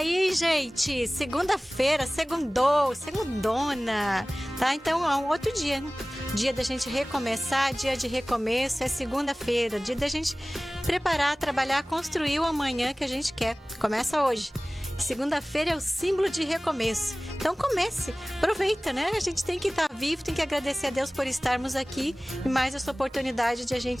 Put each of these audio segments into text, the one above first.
aí, gente, segunda-feira, segundou, segundona, tá? Então é um outro dia, né? Dia da gente recomeçar, dia de recomeço, é segunda-feira, dia da gente preparar, trabalhar, construir o amanhã que a gente quer. Começa hoje. Segunda-feira é o símbolo de recomeço. Então comece, aproveita, né? A gente tem que estar vivo, tem que agradecer a Deus por estarmos aqui e mais essa oportunidade de a gente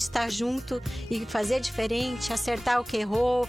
estar junto e fazer diferente, acertar o que errou,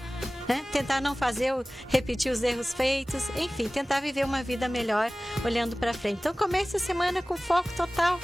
né? Tentar não fazer, repetir os erros feitos, enfim, tentar viver uma vida melhor olhando para frente. Então comece a semana com foco total.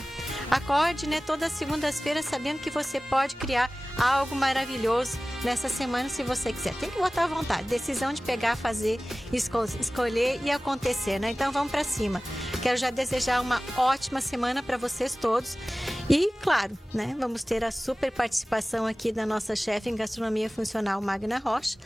Acorde, né, todas as segundas-feiras sabendo que você pode criar algo maravilhoso nessa semana se você quiser. Tem que botar à vontade, decisão de pegar, fazer, esco escolher e acontecer, né? Então vamos para cima. Quero já desejar uma ótima semana para vocês todos. E, claro, né, vamos ter a super participação aqui da nossa chefe em gastronomia funcional, Magna Rocha,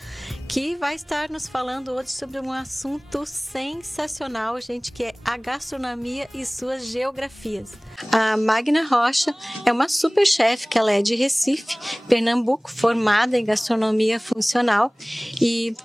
que vai estar nos falando hoje sobre um assunto sensacional, gente, que é a gastronomia e suas geografias. A Magna Rocha é uma super chefe que ela é de Recife, Pernambuco, formada em gastronomia funcional e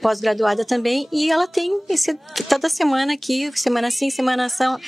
pós-graduada também. E ela tem esse, toda semana aqui, semana sim, semana são,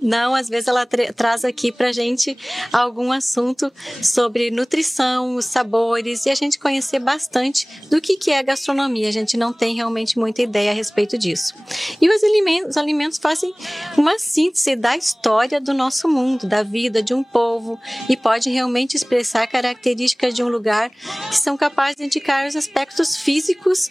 não, às vezes ela tra traz aqui pra gente algum assunto sobre nutrição, sabores e a gente conhecer bastante do que, que é gastronomia. A gente não tem realmente muita ideia a respeito disso. E os alimentos, os alimentos fazem uma síntese da história do nosso mundo, da vida de um povo e pode realmente expressar características de um lugar que são capazes de indicar os aspectos físicos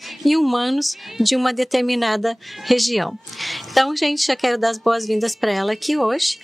e humanos de uma determinada região. Então, gente, já quero dar as boas-vindas para ela aqui hoje,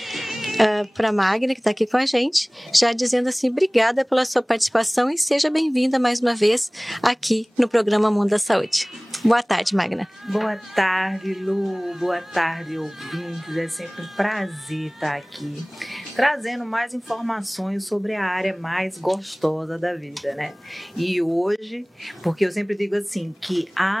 uh, ah, para a Magna, que está aqui com a gente, já dizendo assim, obrigada pela sua participação e seja bem-vinda mais uma vez aqui no programa Mundo da Saúde. Boa tarde, Magna. Boa tarde, Lu. Boa tarde, ouvintes. É sempre um prazer estar aqui trazendo mais informações sobre a área mais gostosa da vida, né? E hoje, porque eu sempre digo assim, que a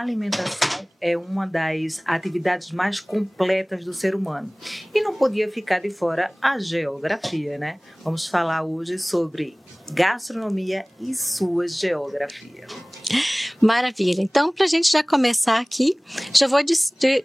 alimentação é uma das atividades mais completas do ser humano. E não podia ficar de fora a geografia, né? Vamos falar hoje sobre gastronomia e sua geografia. Maravilha. Então, para a gente já começar aqui, já vou di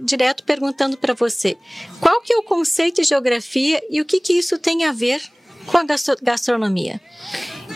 direto perguntando para você: qual que é o conceito de geografia e o que, que isso tem a ver com a gastro gastronomia?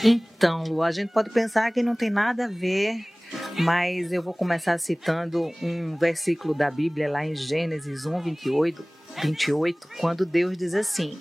Então, Lu, a gente pode pensar que não tem nada a ver, mas eu vou começar citando um versículo da Bíblia lá em Gênesis 1, 28 28, quando Deus diz assim: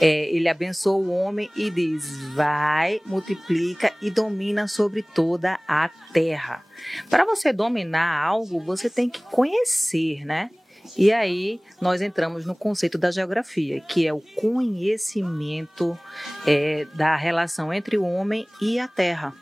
é, Ele abençoa o homem e diz: Vai, multiplica e domina sobre toda a terra. Para você dominar algo, você tem que conhecer, né? E aí nós entramos no conceito da geografia, que é o conhecimento é, da relação entre o homem e a terra.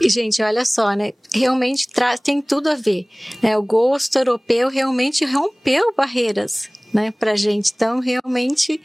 E, gente, olha só, né? Realmente tem tudo a ver. Né? O gosto europeu realmente rompeu barreiras né, para gente. Então, realmente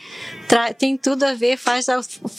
tem tudo a ver, faz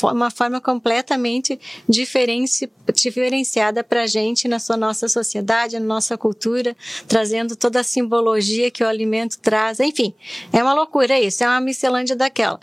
uma forma completamente diferente, diferenciada para gente na sua, nossa sociedade, na nossa cultura, trazendo toda a simbologia que o alimento traz. Enfim, é uma loucura isso, é uma miscelânea daquela.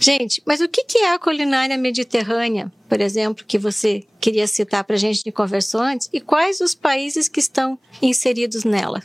Gente, mas o que, que é a culinária mediterrânea? por exemplo, que você queria citar para a gente de conversou antes, e quais os países que estão inseridos nela?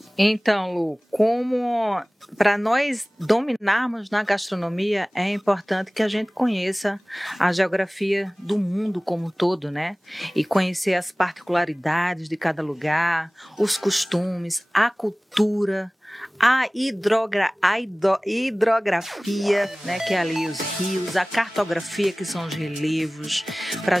Então, Lu, como para nós dominarmos na gastronomia, é importante que a gente conheça a geografia do mundo como um todo, né? E conhecer as particularidades de cada lugar, os costumes, a cultura, a, hidrogra, a hidro, hidrografia, né, que é ali os rios, a cartografia, que são os relevos, para a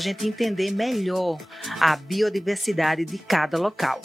gente entender melhor a biodiversidade de cada local.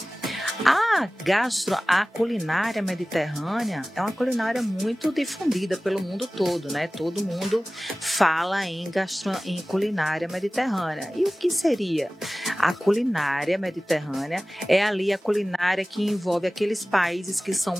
A gastro, a culinária mediterrânea é uma culinária muito difundida pelo mundo todo, né? Todo mundo fala em gastro, em culinária mediterrânea. E o que seria a culinária mediterrânea? É ali a culinária que envolve aqueles países que são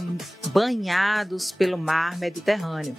banhados pelo mar Mediterrâneo.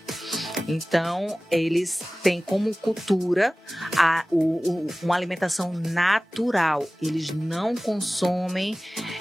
Então, eles têm como cultura a, o, o, uma alimentação natural. Eles não consomem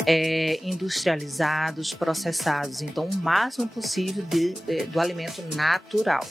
é, industrializados, processados. Então, o máximo possível de, de, do alimento natural.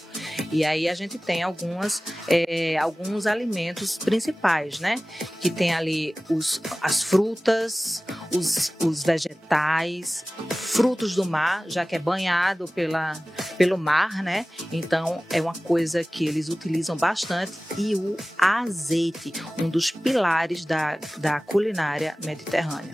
E aí a gente tem algumas, é, alguns alimentos principais, né? Que tem ali os, as frutas, os, os vegetais, frutos do mar, já que é banhado pela, pelo mar, né? Então é uma coisa que eles utilizam bastante. E o azeite, um dos pilares da, da culinária mediterrânea.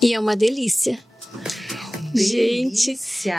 E é uma delícia. Delícia. Gente,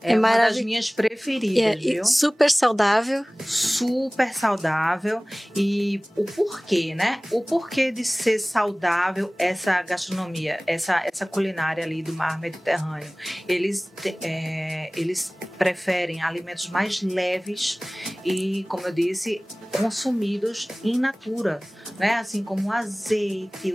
é, é uma das minhas preferidas, é, viu? Super saudável. Super saudável. E o porquê, né? O porquê de ser saudável essa gastronomia, essa, essa culinária ali do mar Mediterrâneo. Eles, é, eles preferem alimentos mais leves e, como eu disse, consumidos in natura né? Assim como o azeite.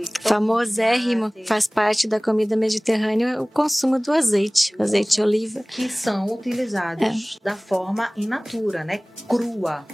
O Famosérrimo, faz parte da comida mediterrânea o consumo do azeite, azeite de oliva. Que são utilizados é. Da forma in natura, né? Crua.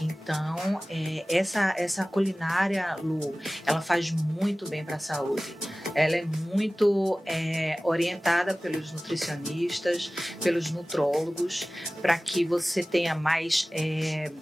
Então, é, essa, essa culinária, Lu, ela faz muito bem para a saúde. Ela é muito é, orientada pelos nutricionistas, pelos nutrólogos, para que você tenha mais é,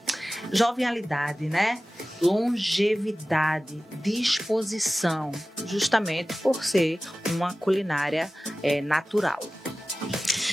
jovialidade, né? longevidade, disposição, justamente por ser uma culinária é, natural.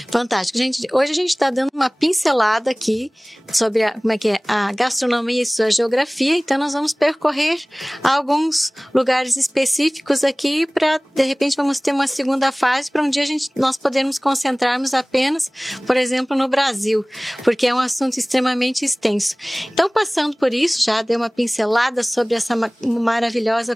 Fantástico. Gente, hoje a gente está dando uma pincelada aqui sobre a, como é que é, a gastronomia e sua geografia, então nós vamos percorrer alguns lugares específicos aqui para, de repente, vamos ter uma segunda fase para um dia a gente, nós podermos concentrarmos apenas, por exemplo, no Brasil, porque é um assunto extremamente extenso. Então, passando por isso, já dei uma pincelada sobre essa maravilhosa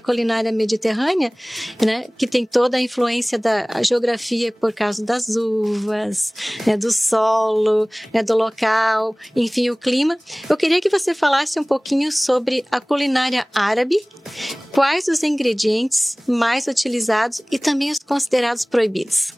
culinária mediterrânea, né, que tem toda a influência da geografia por causa das uvas, né, do solo, né, do local, enfim, o clima. Eu queria que você falasse um pouquinho sobre a culinária árabe, quais os ingredientes mais utilizados e também os considerados proibidos.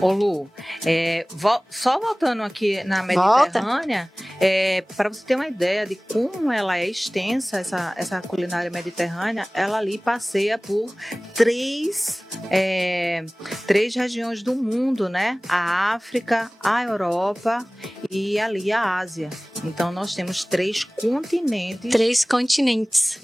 Ô Lu, é, vo só voltando aqui na Mediterrânea, é, para você ter uma ideia de como ela é extensa, essa, essa culinária mediterrânea, ela ali passeia por três, é, três regiões do mundo, né? A África, a Europa e ali a Ásia. Então nós temos três continentes. Três continentes.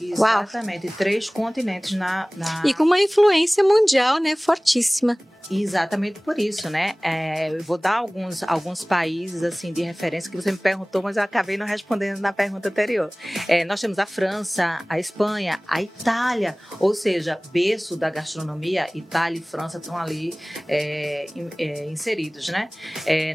Exatamente, Uau. três continentes na, na. E com uma influência mundial, né? Fortíssima. Exatamente por isso, né? É, eu vou dar alguns, alguns países assim de referência que você me perguntou, mas eu acabei não respondendo na pergunta anterior. É, nós temos a França, a Espanha, a Itália, ou seja, berço da gastronomia, Itália e França estão ali é, é, inseridos, né? É,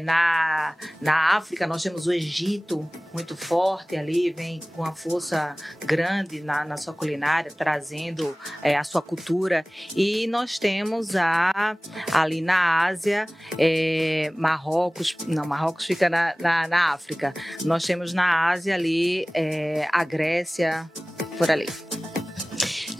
na, na África nós temos o Egito muito forte ali, vem com uma força grande na, na sua culinária, trazendo é, a sua cultura. E nós temos a ali na Ásia, é, Marrocos, não, Marrocos fica na, na, na, África. Nós temos na Ásia ali é, a Grécia, por ali.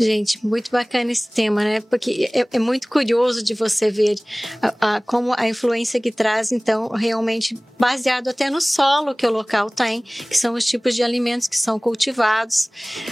Gente, muito bacana esse tema, né? Porque é, é muito curioso de você ver a, a, como a influência que traz, então, realmente baseado até no solo que o local tem, que são os tipos de alimentos que são cultivados,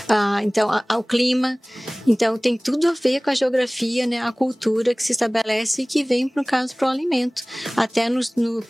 ah, então, ao clima. Então, tem tudo a ver com a geografia, né? A cultura que se estabelece e que vem, no caso, para o alimento, até nos, no,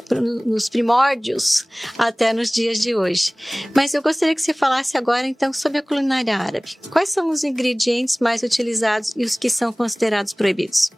nos primórdios, até nos dias de hoje. Mas eu gostaria que você falasse agora, então, sobre a culinária árabe. Quais são os ingredientes ingredientes mais utilizados e os que são considerados proibidos?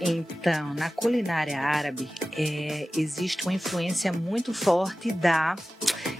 Então, na culinária árabe, é, existe uma influência muito forte da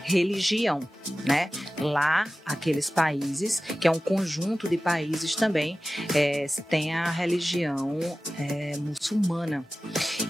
religião, né? Lá, aqueles países, que é um conjunto de países também, é, tem a religião é, muçulmana.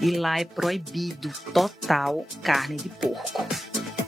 E lá é proibido total carne de porco.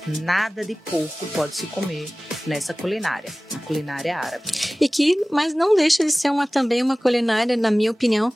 Nada de porco pode se comer nessa culinária, na culinária árabe. E que, mas não deixa de ser uma também uma culinária, na minha opinião,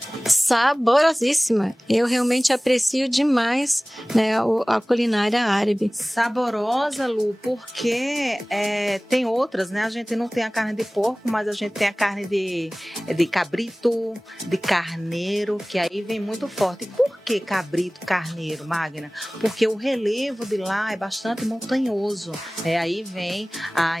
saborosíssima. Eu realmente aprecio demais né, a, culinária árabe. Saborosa, Lu, porque é, tem outras, né? A gente não tem a carne de porco, mas a gente tem a carne de, de cabrito, de carneiro, que aí vem muito forte. Por que cabrito, carneiro, Magna? Porque o relevo de lá é bastante montanhoso. É, aí vem a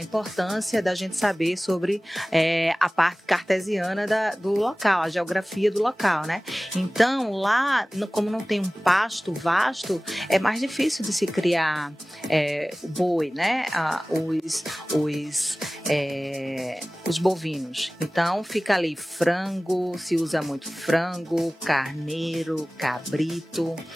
importância da gente saber sobre é, a parte cartesiana da, do local, a geografia do local local, né? Então, lá, como não tem um pasto vasto, é mais difícil de se criar é, boi, né? Ah, os, os, é, os bovinos. Então, fica ali frango, se usa muito frango, carneiro, cabrito.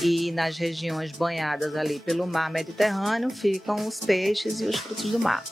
E nas regiões banhadas ali pelo mar Mediterrâneo ficam os peixes e os frutos do mar.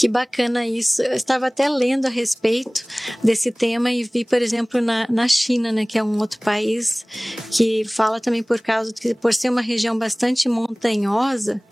Que bacana isso. Eu estava até lendo a respeito desse tema e vi, por exemplo, na, na China, né, que é um outro país que fala também por causa de por ser uma região bastante montanhosa,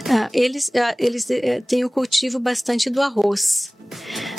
uh, eles, uh, eles uh, têm o cultivo bastante do arroz.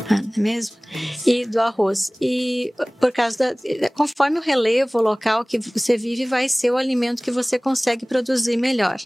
Ah, é mesmo? E do arroz. E por causa da. Conforme o relevo local que você vive, vai ser o alimento que você consegue produzir melhor.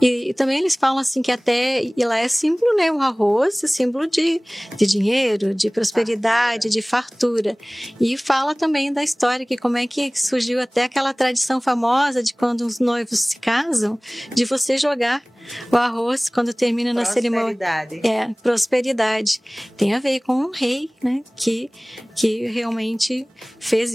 E, e também eles falam assim que até. E lá é símbolo, né? O arroz é símbolo de, de dinheiro, de prosperidade, de fartura. E fala também da história, que como é que surgiu até aquela tradição famosa de quando os noivos se casam, de você jogar o arroz, quando termina na cerimônia. É, prosperidade. Tem a ver com um rei, né? Que, que realmente fez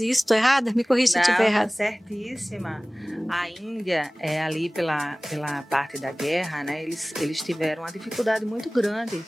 isso. Estou errada? Me corrija se estiver errada. Certíssima. A Índia, é, ali pela, pela parte da guerra, né? Eles, eles tiveram uma dificuldade muito grande.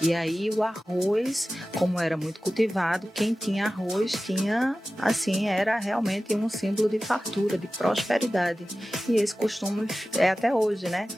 E aí o arroz, como era muito cultivado, quem tinha arroz tinha, assim, era realmente um símbolo de fartura, de prosperidade. E esse costume é até hoje, né?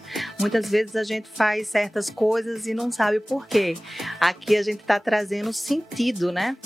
Muitas vezes a gente faz certas coisas e não sabe por quê. Aqui a gente está trazendo sentido, né?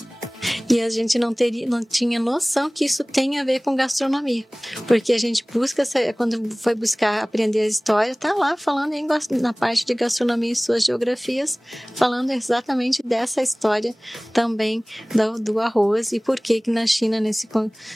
E a gente não, teria, não tinha noção que isso tem a ver com gastronomia. Porque a gente busca, quando foi buscar aprender a história, tá lá falando em, na parte de gastronomia e suas geografias, falando exatamente dessa história também do, do arroz e por que que na China nesse,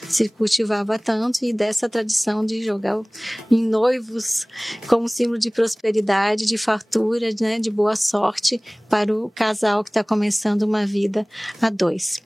se cultivava tanto e dessa tradição de jogar em noivos como símbolo de prosperidade, de fartura, né, de boa sorte para o casal que está começando uma vida a dois.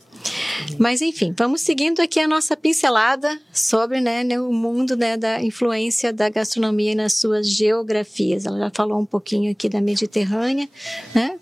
Mas enfim, vamos seguindo aqui a nossa pincelada sobre né, né, o mundo né, da influência da gastronomia nas suas geografias. Ela já falou um pouquinho aqui da Mediterrânea, né?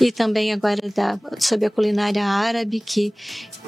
E também agora da, sobre a culinária árabe, que,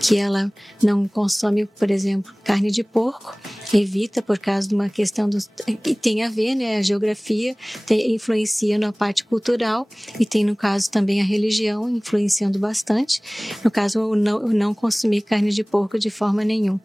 que ela não consome, por exemplo, carne de porco, evita por causa de uma questão do, que tem a ver, né, a geografia tem, influencia na parte cultural e tem no caso também a religião influenciando bastante. No caso, o não, o não consumir carne de porco de forma nenhuma.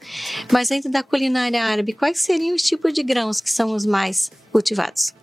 Mas dentro da culinária árabe, quais seriam os tipos de grãos que são os mais cultivados?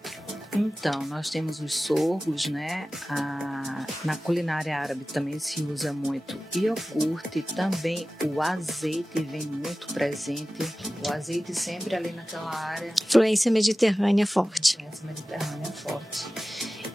Então, nós temos os sorgos, né? A, na culinária árabe também se usa muito iogurte, também o azeite vem muito presente. O azeite sempre ali naquela área. Influência mediterrânea forte. Influência mediterrânea forte.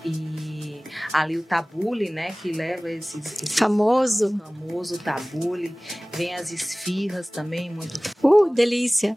E ali o tabule, né, que leva esses, esses famoso famoso tabule, vem as esfirras também muito. Uh, delícia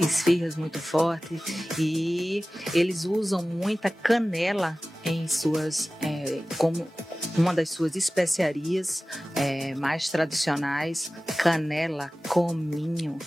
esfirras muito fortes e eles usam muita canela em suas é, como uma das suas especiarias é, mais tradicionais canela cominho.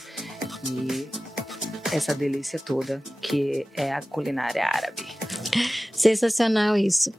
E essa delícia toda que é a culinária árabe. Sensacional isso.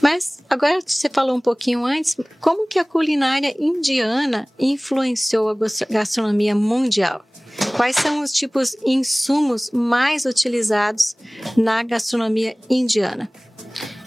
Mas agora você falou um pouquinho antes como que a culinária indiana influenciou a gastronomia mundial Quais são os tipos de insumos mais utilizados na gastronomia indiana?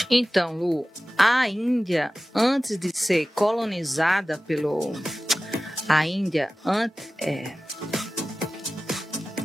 Então, Lu, a Índia, antes de ser colonizada pelo. A Índia. É,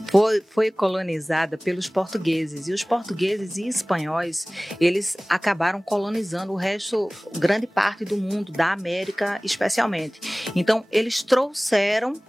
foi, foi, colonizada pelos portugueses e os portugueses e espanhóis eles acabaram colonizando o resto grande parte do mundo da América especialmente então eles trouxeram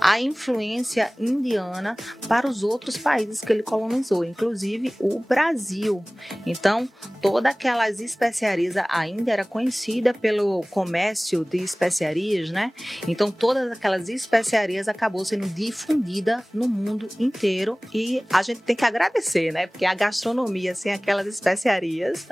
a influência indiana para os outros países que ele colonizou, inclusive o Brasil. Então, todas aquelas especiarias, a Índia era conhecida pelo comércio de especiarias, né? Então, todas aquelas especiarias acabou sendo difundida no mundo inteiro e a gente tem que agradecer, né? Porque a gastronomia sem aquelas especiarias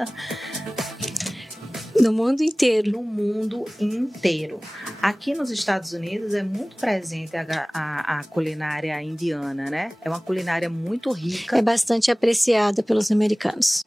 no mundo inteiro. No mundo inteiro. Aqui nos Estados Unidos é muito presente a, a, a, culinária indiana, né? É uma culinária muito rica. É bastante apreciada pelos americanos.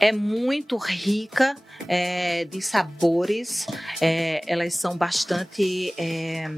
é muito rica é, de sabores, é, elas são bastante. É,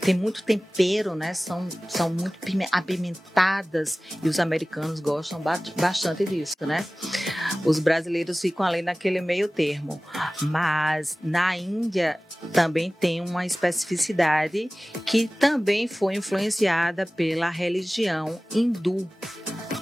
tem muito tempero, né? São, são muito apimentadas e os americanos gostam bastante disso, né? Os brasileiros ficam ali naquele meio termo. Mas na Índia também tem uma especificidade que também foi influenciada pela religião hindu.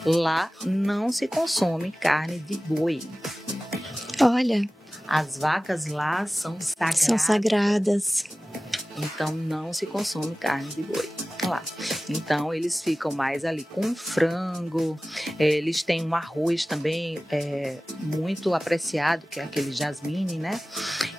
Lá não se consome carne de boi. Olha. As vacas lá são sagradas. São sagradas. Então não se consome carne de boi lá. Então eles ficam mais ali com frango. É, eles têm um arroz também é, muito apreciado, que é aquele jasmine, né?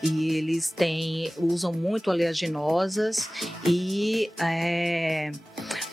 E eles têm usam muito oleaginosas e é,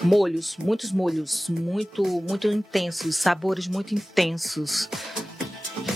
molhos, muitos molhos, muito muito intensos, sabores muito intensos.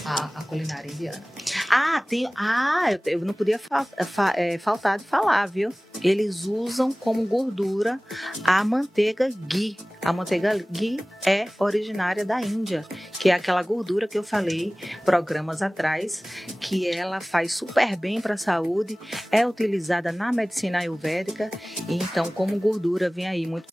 A, a culinária indiana. Ah, tem. Ah, eu, eu não podia fa, fa, é, faltar de falar, viu? Eles usam como gordura a manteiga ghee. A manteiga ghee é originária da Índia, que é aquela gordura que eu falei programas atrás, que ela faz super bem para a saúde, é utilizada na medicina ayurvédica e então como gordura vem aí muito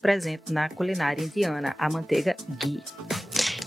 presente na culinária indiana, a manteiga ghee.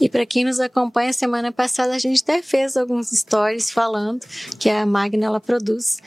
E para quem nos acompanha, semana passada a gente até fez alguns stories falando que a Magna ela produz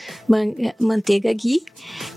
manteiga ghee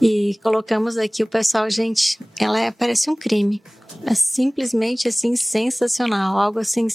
e colocamos aqui o pessoal, gente, ela é, parece um crime. É simplesmente assim sensacional, algo assim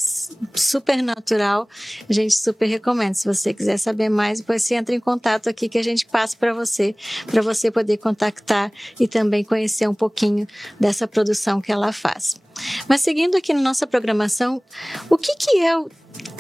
super natural. A gente super recomenda. Se você quiser saber mais, depois você entra em contato aqui que a gente passa para você, para você poder contactar e também conhecer um pouquinho dessa produção que ela faz. Mas seguindo aqui na nossa programação, o que, que é o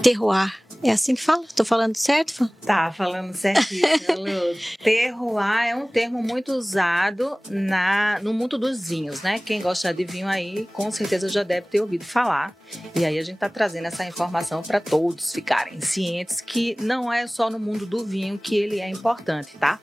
terroir? É assim que fala? Estou falando certo? Tá, falando certíssimo, Lu. Terroir é um termo muito usado na, no mundo dos vinhos, né? Quem gosta de vinho aí, com certeza já deve ter ouvido falar. E aí a gente está trazendo essa informação para todos ficarem cientes que não é só no mundo do vinho que ele é importante, tá?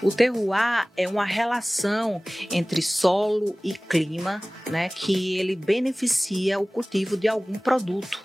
O terroir é uma relação entre solo e clima, né? Que ele beneficia o cultivo de algum produto.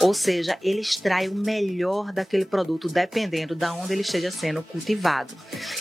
Ou seja, ele extrai o melhor melhor daquele produto, dependendo de onde ele esteja sendo cultivado.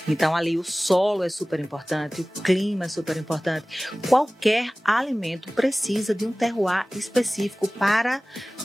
Então, ali o solo é super importante, o clima é super importante. Qualquer alimento precisa de um terroir específico para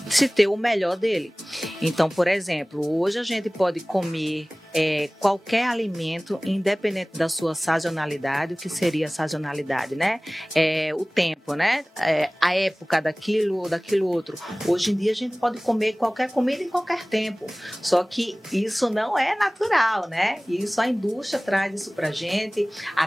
se ter o melhor dele. Então, por exemplo, hoje a gente pode comer é, qualquer alimento, independente da sua sazonalidade, o que seria sazonalidade, né? É, o tempo, né? É, a época daquilo ou daquilo outro. Hoje em dia a gente pode comer qualquer comida em qualquer tempo. Só que isso não é natural, né? Isso a indústria traz isso pra gente, a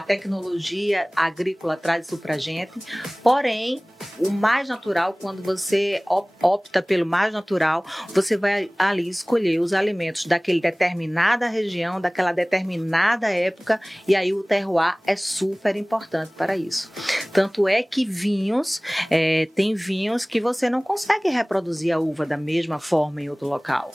tecnologia agrícola traz isso pra gente. Porém, o mais natural, quando você opta pelo mais natural, você vai ali escolher os alimentos daquele determinada região, daquela determinada época, e aí o terroir é super importante para isso. Tanto é que vinhos, é, tem vinhos que você não consegue reproduzir a uva da mesma forma em outro local.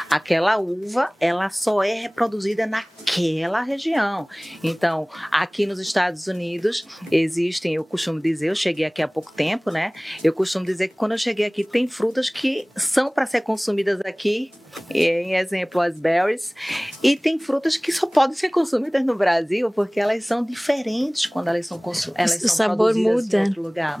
Aquela uva, ela só é reproduzida naquela região. Então, aqui nos Estados Unidos, existem, eu costumo dizer, eu cheguei aqui há pouco tempo, né? Eu costumo dizer que quando eu cheguei aqui, tem frutas que são para ser consumidas aqui em exemplo as berries, e tem frutas que só podem ser consumidas no Brasil porque elas são diferentes quando elas são consumidas. O sabor muda. Em outro lugar.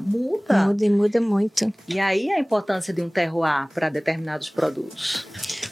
Muda. Muda e muda muito. E aí a importância de um terroir para determinados produtos.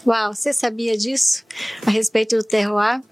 Uau, você sabia disso? A respeito do terroir?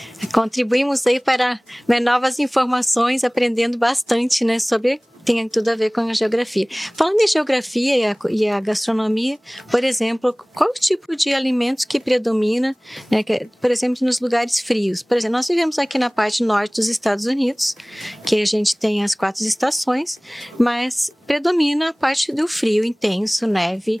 Contribuímos aí para né, novas informações, aprendendo bastante né, sobre tem tudo a ver com a geografia. Falando em geografia e a, e a gastronomia, por exemplo, qual tipo de alimentos que predomina, né, que, por exemplo, nos lugares frios? Por exemplo, nós vivemos aqui na parte norte dos Estados Unidos, que a gente tem as quatro estações, mas predomina a parte do frio intenso, neve,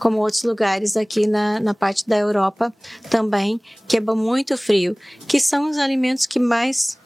como outros lugares aqui na, na parte da Europa também, que é muito frio, que são os alimentos que mais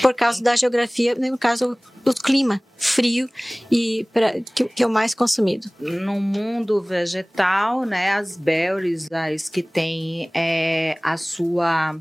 por causa da geografia, no caso do clima frio e pra, que, que, é o mais consumido. No mundo vegetal, né, as berries, as que têm é, a sua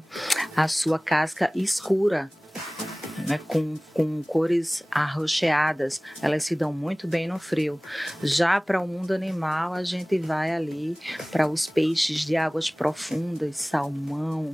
a sua casca escura, né, com, com cores arroxeadas, elas se dão muito bem no frio. Já para o mundo animal, a gente vai ali para os peixes de águas profundas, salmão.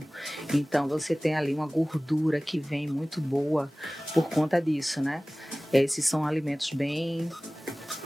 Então você tem ali uma gordura que vem muito boa por conta disso, né? Esses são alimentos bem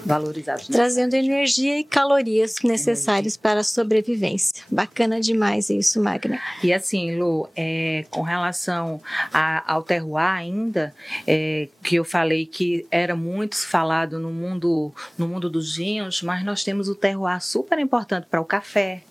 valorizados. Né? Trazendo energia e calorias necessárias energia. para a sobrevivência. Bacana demais isso, Magna. E assim, Lu, é, com relação a, ao terroir ainda, é, que eu falei que era muito falado no mundo, no mundo dos vinhos, mas nós temos o terroir super importante para o café,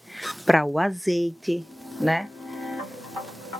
para o azeite, né?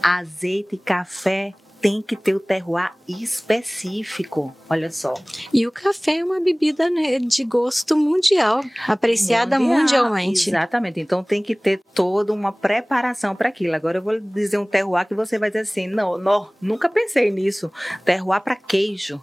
Azeite, café tem que ter o terroir específico, olha só. E o café é uma bebida né, de gosto mundial, apreciada mundial, mundialmente. Exatamente, então tem que ter toda uma preparação para aquilo. Agora eu vou dizer um terroir que você vai dizer assim, não, não nunca pensei nisso. Terroir para queijo.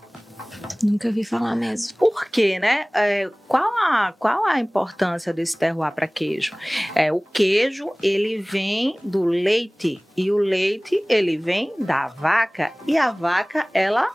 Nunca vi falar mesmo. Por quê, né? É, qual, a, qual a importância desse terroir para queijo? É, o queijo, ele vem do leite e o leite, ele vem da vaca e a vaca, ela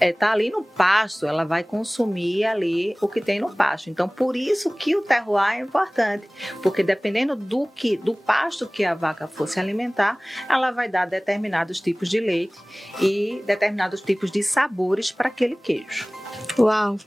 é, tá ali no pasto, ela vai consumir ali o que tem no pasto. Então, por isso que o terroir é importante, porque dependendo do que do pasto que a vaca fosse alimentar, ela vai dar determinados tipos de leite e determinados tipos de sabores para aquele queijo. Uau!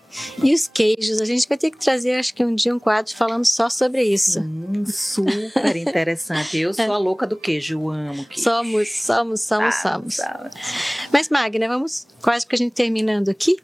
E os queijos? A gente vai ter que trazer, acho que um dia, um quadro falando só sobre isso. Hum, super interessante. Eu sou a louca do queijo, eu amo queijo. Somos, somos, somos, somos. Mas, Magna, vamos quase que a gente terminando aqui.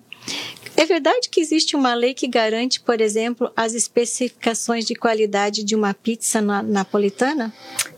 É verdade que existe uma lei que garante, por exemplo, as especificações de qualidade de uma pizza na napolitana?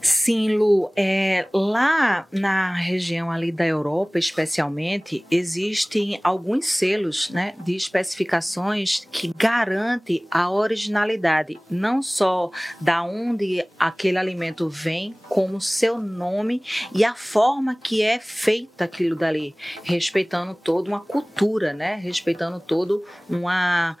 Sim, Lu. É, lá na região ali da Europa, especialmente, existem alguns selos né, de especificações que garantem a originalidade, não só da onde aquele alimento vem, como seu nome e a forma que é feita aquilo dali, respeitando toda uma cultura, né? Respeitando todo uma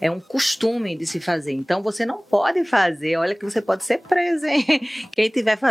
é um costume de se fazer. Então você não pode fazer, olha que você pode ser preso, hein? Quem tiver fazendo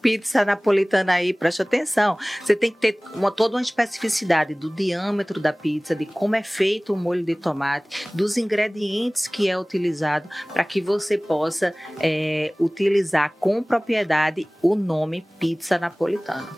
pizza napolitana aí, preste atenção. Você tem que ter uma, toda uma especificidade do diâmetro da pizza, de como é feito o molho de tomate, dos ingredientes que é utilizado, para que você possa é, utilizar com propriedade o nome pizza napolitana.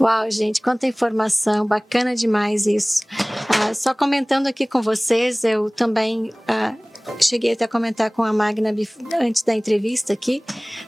Uau, gente, quanta informação, bacana demais isso. Ah, só comentando aqui com vocês, eu também ah, cheguei até a comentar com a Magna antes da entrevista aqui,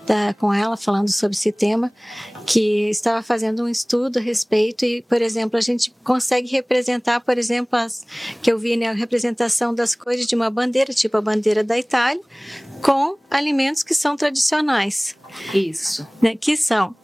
da, com ela, falando sobre esse tema, que estava fazendo um estudo a respeito e, por exemplo, a gente consegue representar, por exemplo, as, que eu vi né, a representação das cores de uma bandeira, tipo a bandeira da Itália, com alimentos que são tradicionais. Isso. Né, que são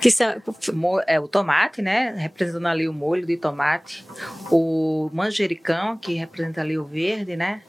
que são... É o tomate, né? Representando ali o molho de tomate. O manjericão, que representa ali o verde, né?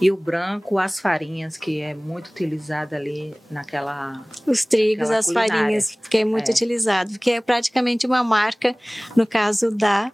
E o branco, as farinhas, que é muito utilizado ali naquela. Os trigos, as farinhas, que é muito é. utilizado, porque é praticamente uma marca, no caso da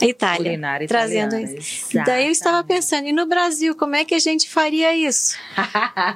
Itália. Culinária trazendo isso. Daí eu estava pensando, e no Brasil, como é que a gente faria isso?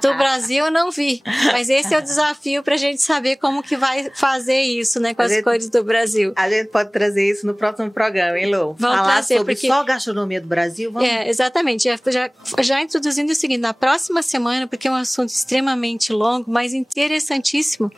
Do Brasil eu não vi, mas esse é o desafio para a gente saber como que vai fazer isso, né, com a as gente, cores do Brasil. A gente pode trazer isso no próximo programa, hein, Lu? Vamos Falar trazer, sobre porque... só a gastronomia do Brasil? Vamos... É, exatamente. Já, já introduzindo o seguinte, na próxima semana, porque é um assunto extremamente longo, mas interessantíssimo,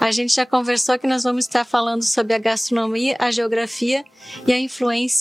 a gente já conversou que nós vamos estar falando sobre a gastronomia, a geografia e a influência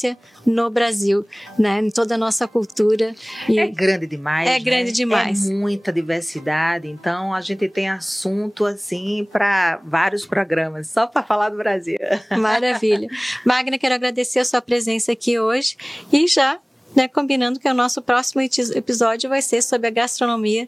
no Brasil, né? Em toda a nossa cultura. E é grande demais. É né? grande demais. É muita diversidade. Então a gente tem assunto assim para vários programas, só para falar do Brasil. Maravilha. Magna, quero agradecer a sua presença aqui hoje e já né, combinando que o nosso próximo episódio vai ser sobre a gastronomia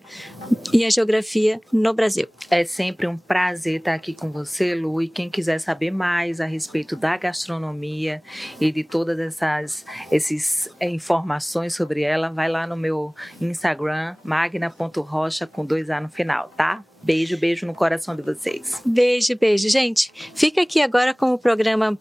e a geografia no Brasil. É sempre um prazer estar aqui com você, Lu, e quem quiser saber mais a respeito da gastronomia e de todas essas esses, é, informações sobre ela, vai lá no meu Instagram, magna.rocha com dois A no final, tá? Beijo, beijo no coração de vocês. Beijo, beijo. Gente, fica aqui agora com o programa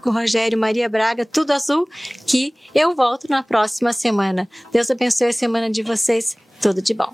com Rogério Maria Braga, Tudo Azul, que eu volto na próxima semana. Deus abençoe a semana de vocês. Tudo de bom.